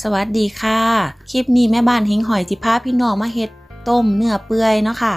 สวัสดีค่ะ คลิปนี้แม่บ้านหิงหอยจิพาพี่น้องมาเฮ็ดต้มเนื้อเปื่อยเนาะค่ะ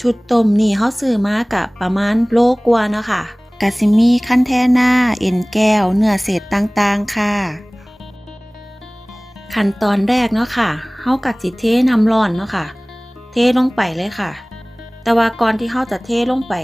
ชุดต้มนี่เขาซื้อมากะประมาณโลกว่าเนาะค่ะกะซิมีขั้นแท่หน้า เอ็นแก้ว เนื้อเศษต่างๆค่ะ ขั้นตอนแรกเนาะค่ะเฮากะสิเทน้ำร้อนเนาะค่ะ เทลงไปเลยค่ะ แต่ว่าก่อนที่เฮาจะเทลงไป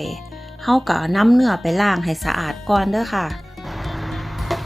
เฮาก็น้ำเนื้อไปล้างให้สะอาดก่อนเด้อค่ะ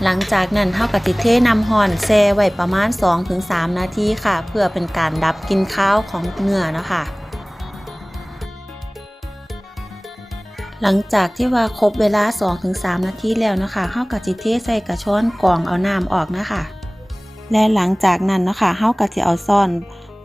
หลังจากนั้นเท่ากับติเทน้ำห่อนแช่ไว้ประมาณ 2-3 นาทีค่ะ เพื่อเป็นการดับกลินข้าวของเนื้อนะคะหลังจากที่ว่าครบเวลา 2-3 นาทีแล้วนะคะเฮากับจิเทใส่กระชอนกรองเอาน้ำออกนะคะ และหลังจากนั้นนะคะเฮากับจะเอาซ่อน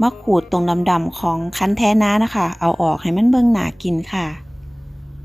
มาขูดตรงดำๆของคั้นแท้น้านะคะ เอาออกให้มันเบิ่งหนากินค่ะ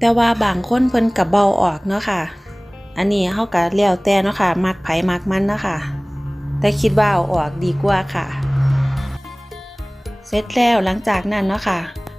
แต่ว่าบางคนเพิ่นกับเบาออกเนาะค่ะ อันนี้เขาก็แล้วแต่เนาะค่ะมักไผ่มักมันเนาะค่ะ แต่คิดว่าเอาออกดีกว่าค่ะ เสร็จแล้วหลังจากนั้นเนาะค่ะ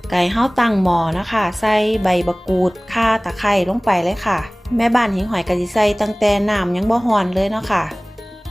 ไก่เฮาตั้งหม้อเนาะค่ะ ใส่ใบบักูดข่าตะไคร้ลงไปเลยค่ะ แม่บ้านหิงหอยกะสิใส่ตั้งแต่น้ำยังบ่ฮ้อนเลยเนาะค่ะ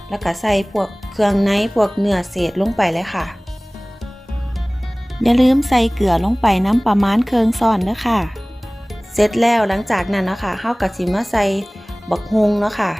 แล้วก็ใส่พวกเครื่องในพวกเนื้อเศษลงไปเลยค่ะ อย่าลืมใส่เกลือลงไปน้ำประมาณเคืองซ่อนเด้อค่ะ เสร็จแล้วหลังจากนั้นเนาะค่ะเฮาก็สิมาใส่ บักฮงเนาะค่ะ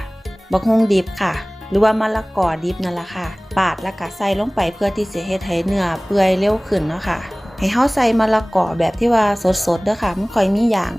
บักฮงดิบค่ะ หรือว่ามะละกอดิบนั่นแหละค่ะ ปาดแล้วก็ใส่ลงไปเพื่อที่จะเฮ็ดให้เนื้อเปื่อยเร็วขึ้นเนาะค่ะ ให้เฮาใส่มะละกอแบบที่ว่าสดๆเด้อค่ะไม่ค่อยมีอย่าง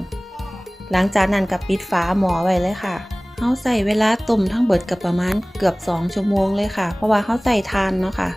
หลังจากนั้นก็ปิดฝาหม้อไว้เลยค่ะเฮาใส่เวลาต้มทั้งเบิดกับประมาณเกือบ 2 ชั่วโมงเลยค่ะ เพราะว่าเฮาใส่ทานเนาะค่ะ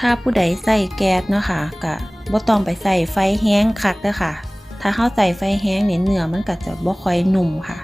ถ้าผู้ใดใส่แก๊สเนาะค่ะก็บ่ต้องไปใส่ไฟแห้งคักเด้อค่ะ ถ้าเฮาใส่ไฟแห้งเนี่ยเนื้อมันก็จะบ่ค่อยนุ่มค่ะ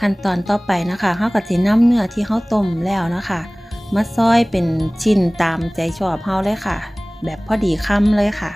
ขั้นตอนต่อไปนะคะเฮาก็สินำเนื้อที่เฮาต้มแล้วนะคะ มาซอยเป็นชิ้นตามใจชอบเฮาเลยค่ะ แบบพอดีคำเลยค่ะ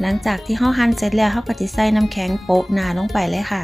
หลังจากที่เฮาหั่นเสร็จแล้วเฮาก็สิใส่น้ำแข็งโปะหน้าลงไปเลยค่ะ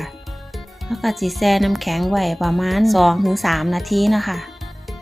เฮาก็สิแช่น้ำแข็งไว้ประมาณ 2-3 นาทีนะคะ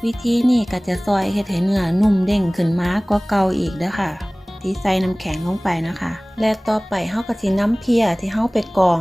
วิธีนี้ก็จะซอยเฮ็ดให้เนื้อนุ่มเด้งขึ้นมากกว่าเก่าอีกเด้อค่ะ ที่ใส่น้ำแข็งลงไปนะคะ และต่อไปเฮาก็สิน้ำเพียที่เฮาไปกรอง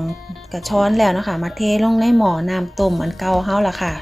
กระช้อนแล้วนะคะ มาเทลงในหม้อน้ำต้มอันเก่าเฮาละค่ะ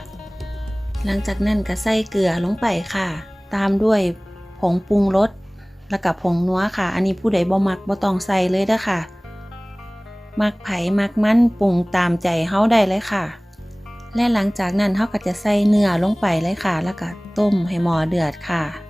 หลังจากนั้นก็ใส่เกลือลงไปค่ะ ตามด้วยผงปรุงรสแล้วกับผงนัวค่ะ อันนี้ผู้ใดบ่มักบ่ต้องใส่เลยเด้อค่ะ มักไผ่มักมันปรุงตามใจเฮาได้เลยค่ะ และหลังจากนั้นเฮาก็จะใส่เนื้อลงไปเลยค่ะ แล้วก็ต้มให้หม้อเดือดค่ะ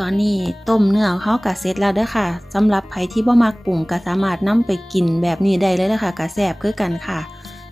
ตอนนี้ต้มเนื้อเขากะเสร็จแล้วเด้อค่ะสำหรับใครที่บ่มักปรุงก็สามารถนำไปกินแบบนี้ได้เลยเด้อค่ะกะแซ่บคือกันค่ะ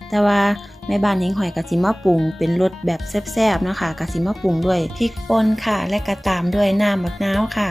แต่ว่าแม่บ้านยิงหอยกะสิมาปรุงเป็นรสแบบแซ่บๆนะคะกะสิมาปรุงด้วยพริกป่นค่ะ และกระตามด้วยน้ำมะนาวค่ะ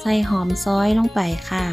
ใส่หอมซอยลงไปค่ะ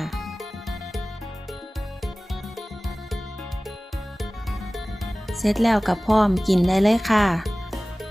เสร็จแล้วก็พร้อมกินได้เลยค่ะ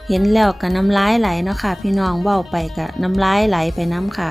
เห็นแล้วกับน้ำลายไหลเนาะค่ะ พี่น้องเบ้าไปกับน้ำลายไหลไปน้ำค่ะ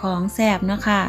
ของแซบเนาะค่ะ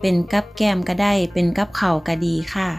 เป็นกับแก้มก็ได้ เป็นกับเข่าก็ดีค่ะ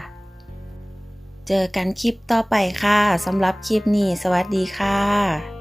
เจอกันคลิปต่อไปค่ะสำหรับคลิปนี้ สวัสดีค่ะ